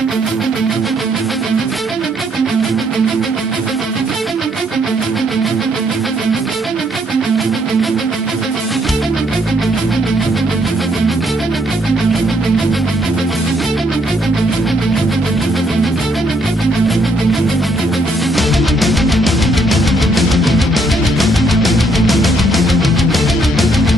Música